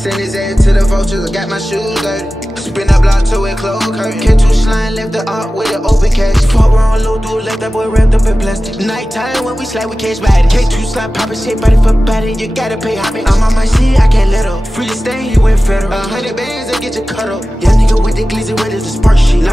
Send his ass to the vultures, I got my shoes dirty. Spin that block to it, close curtain. Catch two slime, left the art with an open cash. Fuck wrong, little dude, left that boy wrapped up in plastic. Nighttime when we slide, we catch bodies. K2 slime, poppin' shit, body for body, you gotta pay homage. I'm on my shit, I can't let up. Free to stay, he went federal. A hundred bands, they get you cut up. Yeah, nigga with the glizzy, spark shit.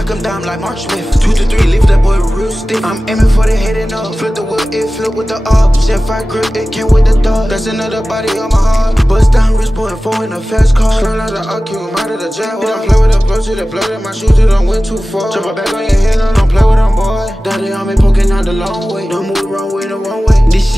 Knock him down like Mark Smith. Two to three, leave that boy real stiff. I'm aiming for the head and up. Flip the whip, it flip with the up. Chef, I grip, it came with the dog. That's another body on my heart. Bust down, wrist, point four in a fast car. Turn out the AQ, I'm out of the jail. Don't play with the blood to the blood in my shoes, it don't went too far. Jump back on your head, don't play with them, boy. Daddy on me poking out the long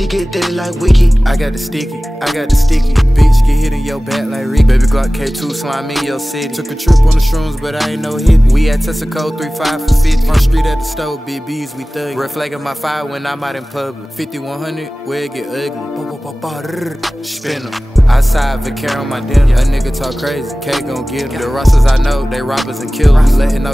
get dirty like Wiki. I got the sticky, I got the sticky. Bitch, get hit in your back like Rick. Baby Glock K2 slime in your city. Took a trip on the shrooms, but I ain't no hippie. We at Texaco 35 for 50. Front street at the stove, big B's, we thug. Red flagging my fire when I'm out in public. 5100, where it get ugly. Spin 'em. Outside, Vaquero on my dinner. A nigga talk crazy, K gon' get him. The Russes I know, they robbers and killers. Letting no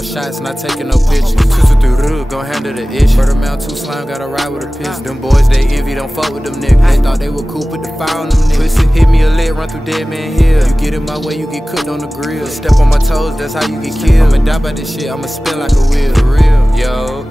shots, not taking no pictures. Two through the gon' handle the issue. Murder mount two slime, gotta ride with a pistol. Them boys they envy, don't fuck with them niggas. They thought they were cool, put the fire on them niggas. Pussy hit me a lit, run through dead man hill. You get in my way, you get cooked on the grill. Step on my toes, that's how you get killed. I'ma die by this shit, I'ma spin like a wheel. For real, yo.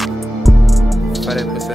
Fight that pussy.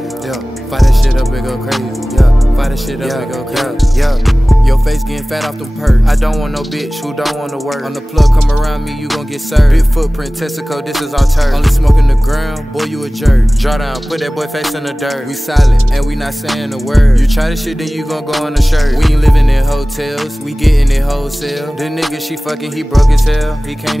Yeah, fight that shit up and go crazy. Yeah, fight that shit up Yeah, and go crazy. yeah, Yeah. Face getting fat off them perks. I don't want no bitch who don't wanna work. On the plug, come around me, you gon' get served. Big footprint, Tessico, this is our turf. Only smoking the ground, boy, you a jerk. Draw down, put that boy face in the dirt. We silent, and we not saying a word. You try this shit, then you gon' go on the shirt. We ain't living in hotels, we getting it wholesale. The nigga she fucking, he broke his hell. He can't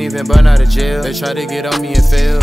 even burn out of jail. They try to get on me and fail.